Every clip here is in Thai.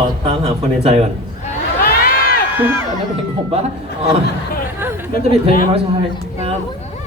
อตามหาคนในใจก่อนอันนั้นเพลงผมปะอ๋อนั่นจะเป็นเพลงแล้วชายครับ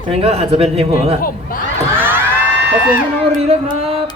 งั้นก็อาจจะเป็นเพลงผมแล้วล่ะขอเสียงให้น้องรีด้วยครับ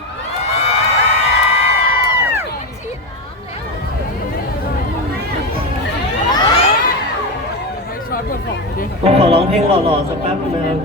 ผมขอร้องเพลงหล่อๆสักแป๊บนึง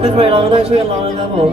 ถ้าใครร้องได้ช่วยร้องนะครับผม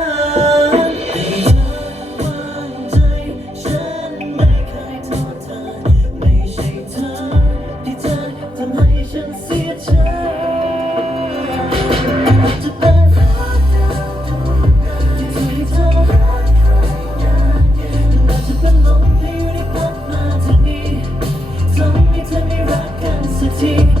city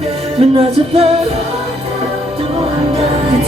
But not to fall You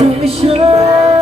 only me sure.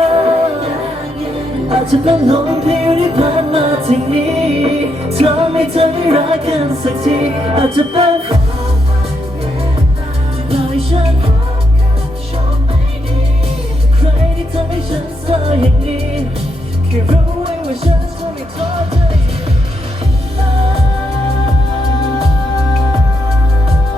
I took a long period of my martini Tell me, tell me, I can succeed. I took a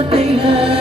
Taylor.